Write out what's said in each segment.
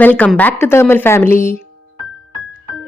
Welcome back to thermal family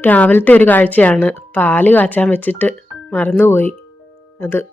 രാവിലത്തെ ഒരു കാഴ്ചയാണ്. പാൽ കാച്ചാൻ വെച്ചിട്ട് മറന്നുപോയി. അത്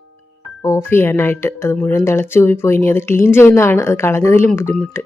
ഓഫ് ചെയ്യാനായിട്ട്. അത് മുഴുവൻ തിളച്ചു പോയി ഇനി അത് ക്ലീൻ ചെയ്യുന്നതാണ്. അത് കളഞ്ഞതിലും ബുദ്ധിമുട്ട്.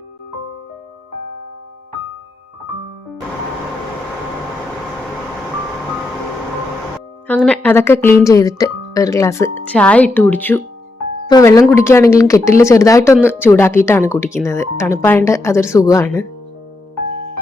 അങ്ങനെ അതൊക്കെ ക്ലീൻ ചെയ്തിട്ട് ഒരു ഗ്ലാസ് ചായ ഇട്ട് കുടിച്ചു. ഇപ്പോൾ വെള്ളം കുടിക്കുകയാണെങ്കിലും കെറ്റിൽ ചെറുതായിട്ടൊന്ന് ചൂടാക്കിയിട്ടാണ് കുടിക്കുന്നത്. തണുപ്പായതുകൊണ്ട് അതൊരു സുഖമാണ്.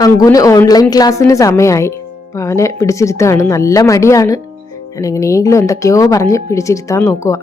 അങ്കുന് ഓൺലൈൻ ക്ലാസ്സിന് സമയമായി അപ്പോൾ അവനെ പിടിച്ചിരുത്താണ് നല്ല മടിയാണ്. ഞാൻ എങ്ങനെയെങ്കിലും എന്തൊക്കെയോ പറഞ്ഞ് പിടിച്ചിരുത്താൻ നോക്കുക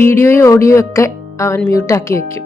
വീഡിയോയും ഓഡിയോ ഒക്കെ അവൻ മ്യൂട്ടാക്കി വെക്കും.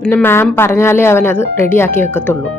പിന്നെ മാം പറഞ്ഞാലേ അവൻ അത് റെഡിയാക്കി വെക്കത്തുള്ളൂ.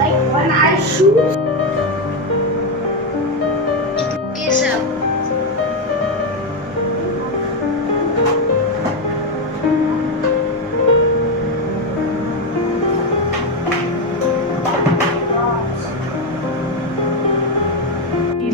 Thank when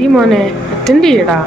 ഇരി മോനെ അറ്റൻഡ് ചെയ്യടാ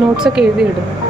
നോട്ട്സൊക്കെ bye.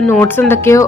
നോട്ട്സ് എന്തൊക്കെയോ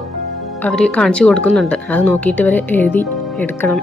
അവർ കാണിച്ചു കൊടുക്കുന്നുണ്ട്. അത് നോക്കിയിട്ട് ഇവരെ എഴുതി എടുക്കണം.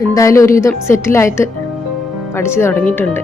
എന്തായാലും ഒരുവിധം സെറ്റിലായിട്ട് പഠിച്ചു തുടങ്ങിയിട്ടുണ്ട്.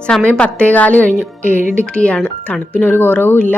സമയം പത്തേകാൽ കഴിഞ്ഞു. ഏഴ് ഡിഗ്രിയാണ് തണുപ്പിനൊരു കുറവും ഇല്ല.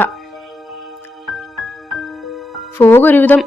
ഫോഗ് ഒരുവിധം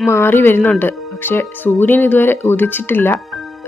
മാറി വരുന്നുണ്ട്. പക്ഷെ സൂര്യൻ ഇതുവരെ ഉദിച്ചിട്ടില്ല.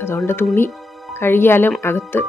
അതുകൊണ്ട് തുണി കഴുകിയാലും അകത്ത്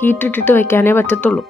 ഹീറ്റ് ഇട്ടിട്ട് വെക്കാനേ പറ്റത്തുള്ളൂ.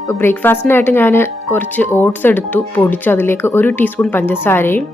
അപ്പോൾ ബ്രേക്ക്ഫാസ്റ്റിനായിട്ട് ഞാൻ കുറച്ച് ഓട്സ് എടുത്തു പൊടിച്ച് അതിലേക്ക് ഒരു ടീസ്പൂൺ പഞ്ചസാരയും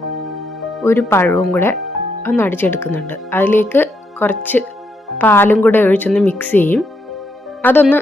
ഒരു പഴവും കൂടെ ഒന്ന് അടിച്ചെടുക്കുന്നുണ്ട്. അതിലേക്ക് കുറച്ച് പാലും കൂടെ ഒഴിച്ചൊന്ന് മിക്സ് ചെയ്യും. അതൊന്ന്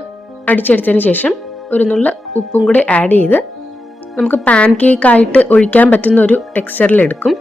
അടിച്ചെടുത്തതിന് ശേഷം ഒരു നുള്ള ഉപ്പും കൂടെ ആഡ് ചെയ്ത് നമുക്ക് പാൻ കേക്ക് ആയിട്ട് ഒഴിക്കാൻ പറ്റുന്ന ഒരു ടെക്സ്ചറിൽ എടുക്കും.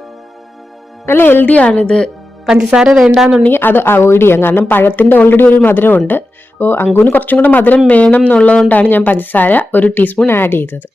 നല്ല ഹെൽത്തി ആണിത്. പഞ്ചസാര വേണ്ടാന്നുണ്ടെങ്കിൽ അത് അവോയ്ഡ് ചെയ്യാം. കാരണം പഴത്തിന്റെ ഓൾറെഡി ഒരു മധുരമുണ്ട്. അപ്പോൾ അങ്കുവിന് കുറച്ചും കൂടെ മധുരം വേണം എന്നുള്ളതുകൊണ്ടാണ് ഞാൻ പഞ്ചസാര ഒരു ടീസ്പൂൺ ആഡ് ചെയ്തത്.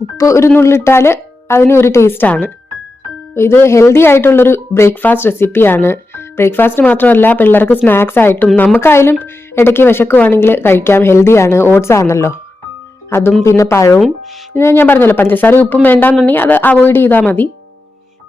ഉപ്പ് ഒരു നുള്ളിട്ടാൽ അതിന് ഒരു ടേസ്റ്റാണ് ഇത് ഹെൽത്തി ആയിട്ടുള്ളൊരു ബ്രേക്ക്ഫാസ്റ്റ് റെസിപ്പിയാണ് ബ്രേക്ക്ഫാസ്റ്റ് മാത്രമല്ല പിള്ളേർക്ക് സ്നാക്സ് ആയിട്ടും നമുക്കായാലും ഇടയ്ക്ക് വിശക്കുവാണെങ്കിൽ കഴിക്കാം. ഹെൽത്തിയാണ് ഓട്സ് ആണല്ലോ. അതും പിന്നെ പഴവും. ഞാൻ പറഞ്ഞല്ലോ പഞ്ചസാര ഉപ്പും വേണ്ടാന്നുണ്ടെങ്കിൽ അത് അവോയ്ഡ് ചെയ്താൽ മതി.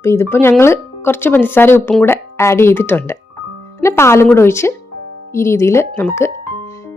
അപ്പോൾ ഇതിപ്പോൾ ഞങ്ങൾ കുറച്ച് പഞ്ചസാര ഉപ്പും കൂടെ ആഡ് ചെയ്തിട്ടുണ്ട്. പിന്നെ പാലും കൂടെ ഒഴിച്ച് ഈ രീതിയിൽ നമുക്ക്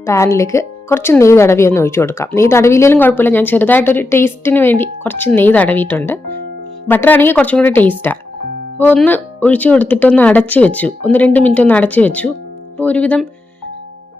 പാനിലേക്ക് കുറച്ച് നെയ്യ് തടവി ഒന്ന് ഒഴിച്ചു കൊടുക്കാം. നെയ്യ് തടവിയില്ലെങ്കിലും കുഴപ്പമില്ല. ഞാൻ ചെറുതായിട്ടൊരു ടേസ്റ്റിന് വേണ്ടി കുറച്ച് നെയ്യ് തടവിയിട്ടുണ്ട്. ബട്ടർ ആണെങ്കിൽ കുറച്ചും കൂടി ടേസ്റ്റാണ് അപ്പോൾ ഒന്ന് ഒഴിച്ചു കൊടുത്തിട്ട് ഒന്ന് അടച്ച് വെച്ചു. ഒന്ന് രണ്ട് മിനിറ്റ് ഒന്ന് അടച്ച് വെച്ചു. അപ്പോൾ ഒരുവിധം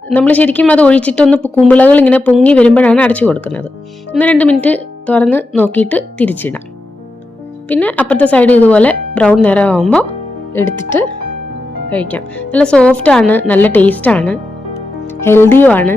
നമ്മൾ ശരിക്കും അത് ഒഴിച്ചിട്ടൊന്ന് കുമ്പിളകൾ ഇങ്ങനെ പൊങ്ങി വരുമ്പോഴാണ് അടച്ചു കൊടുക്കുന്നത്. ഒന്ന് രണ്ട് മിനിറ്റ് തുറന്ന് നോക്കിയിട്ട് തിരിച്ചിടാം. പിന്നെ അപ്പുറത്തെ സൈഡ് ഇതുപോലെ ബ്രൗൺ നിറമാകുമ്പോൾ എടുത്തിട്ട് കഴിക്കാം. നല്ല സോഫ്റ്റാണ് നല്ല ടേസ്റ്റാണ് ആണ് ഹെൽത്തിയും ആണ്.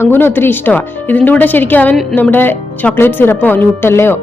അങ്കുവിന് ഒത്തിരി ഇഷ്ടമാണ് ഇതിന്റെ കൂടെ ശരിക്കും അവൻ നമ്മുടെ ചോക്ലേറ്റ് സിറപ്പോ ന്യൂട്ടല്ലയോ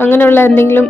അങ്ങനെയുള്ള എന്തെങ്കിലും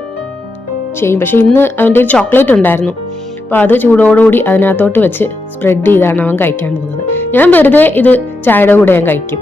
ചെയ്യും. പക്ഷെ ഇന്ന് അവന്റെ ചോക്ലേറ്റ് ഉണ്ടായിരുന്നു. അപ്പോൾ അത് ചൂടോടുകൂടി അതിനകത്തോട്ട് വെച്ച് സ്പ്രെഡ് ചെയ്താണ് അവൻ കഴിക്കാൻ പോകുന്നത്. ഞാൻ വെറുതെ ഇത് ചായയുടെ കൂടെ ഞാൻ കഴിക്കും.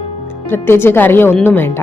പ്രത്യേകിച്ച് കറിയോ ഒന്നും വേണ്ട.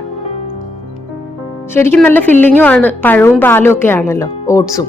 ശരിക്കും നല്ല ഫില്ലിങ്ങും ആണ്. പഴവും പാലും ഒക്കെ ആണല്ലോ ഓട്സും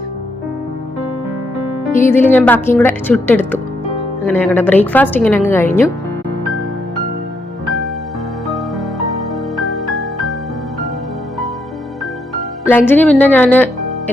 ഈ രീതിയിൽ ഞാൻ ബാക്കിയും കൂടെ ചുട്ടെടുത്തു. അങ്ങനെ ഞങ്ങളുടെ ബ്രേക്ക്ഫാസ്റ്റ് ഇങ്ങനെ അങ്ങ് കഴിഞ്ഞു. ലഞ്ചിന് പിന്നെ ഞാൻ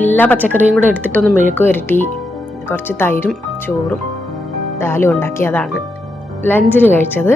എല്ലാ പച്ചക്കറിയും കൂടെ എടുത്തിട്ടൊന്ന് മെഴുക്ക് വരട്ടി കുറച്ച് തൈരും ചോറും ദാലും ഉണ്ടാക്കി അതാണ് ലഞ്ചിന് കഴിച്ചത്.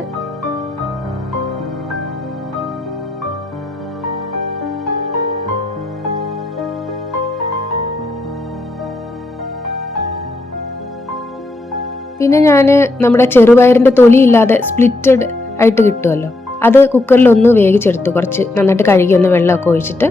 പിന്നെ ഞാൻ നമ്മുടെ ചെറുപയറിന്റെ തൊലിയില്ലാതെ സ്പ്ലിറ്റഡ് ആയിട്ട് കിട്ടുമല്ലോ അത് കുക്കറിൽ ഒന്ന് വേവിച്ചെടുത്തു. കുറച്ച് നന്നായിട്ട് കഴുകി ഒന്ന് വെള്ളമൊക്കെ ഒഴിച്ചിട്ട്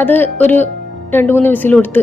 അത് ഒരു രണ്ട് മൂന്ന് വിസിൽ കൊടുത്ത്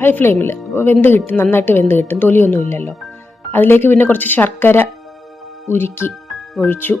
ഹൈ ഫ്ലെയിമിൽ വെന്ത് കിട്ടും നന്നായിട്ട് വെന്ത് കിട്ടും. തൊലിയൊന്നും ഇല്ലല്ലോ. അതിലേക്ക് പിന്നെ കുറച്ച് ശർക്കര ഉരുക്കി ഒഴിച്ചു.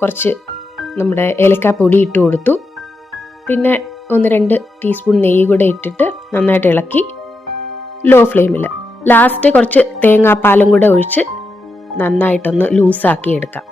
കുറച്ച് നമ്മുടെ ഏലക്കാപ്പൊടി ഇട്ട് കൊടുത്തു. പിന്നെ ഒന്ന് രണ്ട് ടീസ്പൂൺ നെയ്യ് കൂടെ ഇട്ടിട്ട് നന്നായിട്ട് ഇളക്കി ലോ. ഫ്ലെയിമിൽ ലാസ്റ്റ് കുറച്ച് തേങ്ങാപ്പാലും കൂടെ ഒഴിച്ച് നന്നായിട്ടൊന്ന് ലൂസാക്കി എടുക്കാം.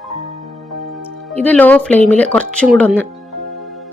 ഇത് ലോ ഫ്ലെയിമിൽ കുറച്ചും കൂടെ ഒന്ന്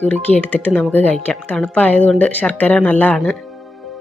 കുറുക്കി എടുത്തിട്ട് നമുക്ക് കഴിക്കാം. തണുപ്പായതുകൊണ്ട് ശർക്കര നല്ലതാണ്.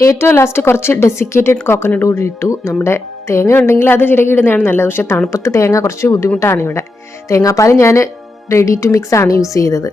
ഏറ്റവും ലാസ്റ്റ് കുറച്ച് ഡെസിക്കേറ്റഡ് കോക്കനട്ട് കൂടി ഇട്ടു. നമ്മുടെ തേങ്ങ ഉണ്ടെങ്കിൽ അത് ചിരകിയിടുന്നതാണ് നല്ലത്. പക്ഷേ തണുപ്പത്ത് തേങ്ങ കുറച്ച് ബുദ്ധിമുട്ടാണ് ഇവിടെ. തേങ്ങാപ്പാൽ ഞാൻ റെഡി ടു മിക്സ് ആണ് യൂസ് ചെയ്തത്.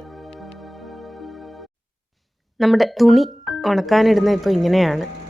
നമ്മുടെ തുണി ഉണക്കാനിടുന്ന ഇപ്പോൾ ഇങ്ങനെയാണ്.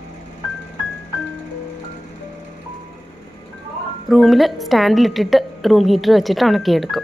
റൂമിൽ സ്റ്റാൻഡിലിട്ടിട്ട് റൂം ഹീറ്റർ വെച്ചിട്ട് ഉണക്കിയെടുക്കും.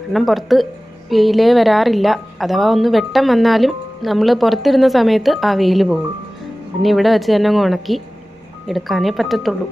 കാരണം പുറത്ത് വെയിലേ വരാറില്ല. അഥവാ ഒന്ന് വെട്ടം വന്നാലും നമ്മൾ പുറത്തിരുന്ന സമയത്ത് ആ വെയിൽ പോകും. പിന്നെ ഇവിടെ വെച്ച് തന്നെ ഉണക്കി എടുക്കാനേ പറ്റത്തുള്ളൂ.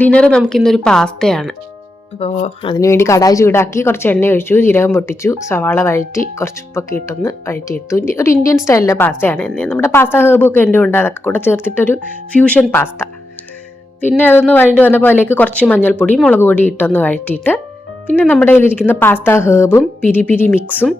ഡിന്നർ നമുക്കിന്നൊരു പാസ്തയാണ്. അപ്പോൾ അതിനുവേണ്ടി കടായി ചൂടാക്കി കുറച്ച് എണ്ണ ഒഴിച്ചു ജീരകം പൊട്ടിച്ചു സവാള വഴറ്റി കുറച്ച് ഉപ്പൊക്കെ ഇട്ടൊന്ന് വഴറ്റിയെടുത്തു. ഒരു ഇന്ത്യൻ സ്റ്റൈലിലെ പാസ്തയാണ്. എന്നെ നമ്മുടെ പാസ്ത ഹേബൊക്കെ എന്റെ ഉണ്ട് അതൊക്കെ കൂടെ ചേർത്തിട്ടൊരു ഫ്യൂഷൻ പാസ്ത. പിന്നെ അതൊന്ന് വഴണ്ടി വന്നപ്പോൾ അതിലേക്ക് കുറച്ച് മഞ്ഞൾപ്പൊടി മുളക് പൊടി ഇട്ടൊന്ന് വഴറ്റിയിട്ട് പിന്നെ നമ്മുടെ കയ്യിലിരിക്കുന്ന പാസ്ത ഹേബും പിരി പിരി മിക്സും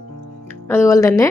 അതുപോലെ തന്നെ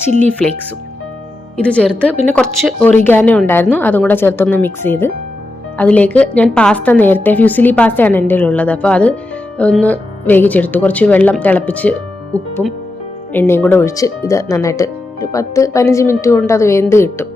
ചില്ലി ഫ്ലേക്സും ഇത് ചേർത്ത് പിന്നെ കുറച്ച് ഒറിഗാനോ ഉണ്ടായിരുന്നു അതും കൂടെ ചേർത്തൊന്ന് മിക്സ് ചെയ്ത് അതിലേക്ക് ഞാൻ പാസ്ത നേരത്തെ ഫ്യൂസിലി പാസ്തയാണ് എന്റെ ഉള്ളത് അപ്പോൾ അത് ഒന്ന് വേവിച്ചെടുത്തു. കുറച്ച് വെള്ളം തിളപ്പിച്ച് ഉപ്പും എണ്ണയും കൂടെ ഒഴിച്ച് ഇത് നന്നായിട്ട് ഒരു പത്ത് പതിനഞ്ച് മിനിറ്റ് കൊണ്ട് അത് വെന്ത് കിട്ടും.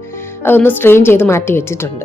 അതൊന്ന് സ്ട്രെയിൻ ചെയ്ത് മാറ്റി വെച്ചിട്ടുണ്ട്.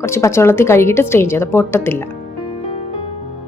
കുറച്ച് പച്ചവെള്ളത്തിൽ കഴുകിയിട്ട് സ്ട്രെയിൻ ചെയ്ത് പൊട്ടത്തില്ല.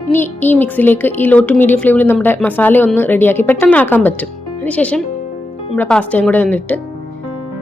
ഇനി ഈ മിക്സിലേക്ക് ഈ ലോ ടു മീഡിയം ഫ്ലെയിമിൽ നമ്മുടെ മസാല ഒന്ന് റെഡിയാക്കി പെട്ടെന്ന് ആക്കാൻ പറ്റും. അതിനുശേഷം നമ്മുടെ പാസ്തയും കൂടെ നിന്നിട്ട്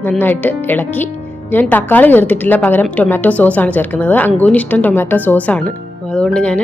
നന്നായിട്ട് ഇളക്കി ഞാൻ തക്കാളി ചേർത്തിട്ടില്ല പകരം ടൊമാറ്റോ സോസാണ് ചേർക്കുന്നത്. അങ്കൂന് ഇഷ്ടം ടൊമാറ്റോ സോസാണ് അപ്പോൾ അതുകൊണ്ട് ഞാൻ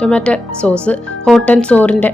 ടൊമാറ്റോ സോസ് ഹോട്ട് ആൻഡ് സോറിന്റെ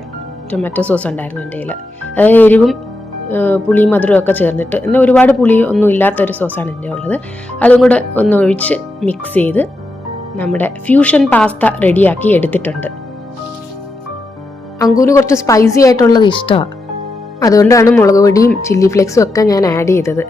ടൊമാറ്റോ സോസ് ഉണ്ടായിരുന്നു എന്റെ കയ്യിൽ അതായത് എരിവും പുളിയും മധുരവും ഒക്കെ ചേർന്നിട്ട്. പിന്നെ ഒരുപാട് പുളി ഒന്നും ഇല്ലാത്തൊരു സോസാണ് എന്റെ ഉള്ളത് അതും കൂടെ ഒന്ന് ഒഴിച്ച് മിക്സ് ചെയ്ത് നമ്മുടെ ഫ്യൂഷൻ പാസ്ത റെഡിയാക്കി എടുത്തിട്ടുണ്ട്. അങ്കൂന് കുറച്ച് സ്പൈസി ആയിട്ടുള്ളത് ഇഷ്ടമാണ്. അതുകൊണ്ടാണ് മുളക് പൊടിയും ചില്ലി ഫ്ലേക്സും ഒക്കെ ഞാൻ ആഡ് ചെയ്തത്.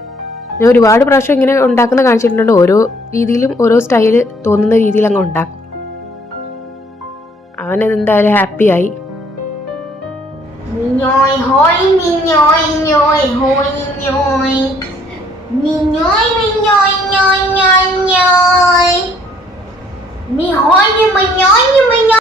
ഞാൻ ഒരുപാട് പ്രാവശ്യം ഇങ്ങനെ ഉണ്ടാക്കുന്ന കാണിച്ചിട്ടുണ്ട് ഓരോ രീതിയിലും ഓരോ സ്റ്റൈൽ തോന്നുന്ന രീതിയിൽ അങ്ങ് ഉണ്ടാക്കും അവൻ എന്തായാലും ഹാപ്പിയായി Minhoi, hoi, minhoi, nhoi, hoi, nhoi. Minhoi, minhoi, nhoi, nhoi, nhoi. Minhoi, minhoi, minhoi.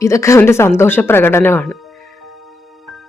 ഇതൊക്കെ അവന്റെ സന്തോഷ പ്രകടനമാണ്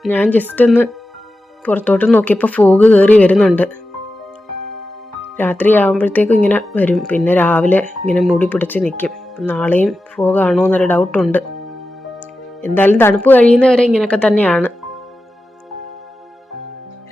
ഞാൻ ജസ്റ്റ് ഒന്ന് പുറത്തോട്ട് നോക്കിയപ്പോൾ ഫോഗ് കയറി വരുന്നുണ്ട് രാത്രി ആകുമ്പോഴത്തേക്കും ഇങ്ങനെ വരും. പിന്നെ രാവിലെ ഇങ്ങനെ മൂടി പിടിച്ച് നിൽക്കും നാളെയും പോകാണോ എന്നൊരു ഡൗട്ടുണ്ട് എന്തായാലും തണുപ്പ് കഴിയുന്നവരെ ഇങ്ങനെയൊക്കെ തന്നെയാണ്.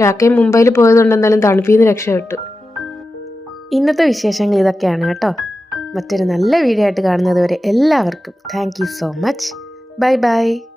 രാക്കയും മുംബൈയിൽ പോയതുകൊണ്ട് എന്തായാലും തണുപ്പിൽ നിന്ന് രക്ഷപ്പെട്ടു. ഇന്നത്തെ വിശേഷങ്ങൾ ഇതൊക്കെയാണ് കേട്ടോ. മറ്റൊരു നല്ല വീഡിയോ ആയിട്ട് കാണുന്നത് വരെ എല്ലാവർക്കും thank so much bye bye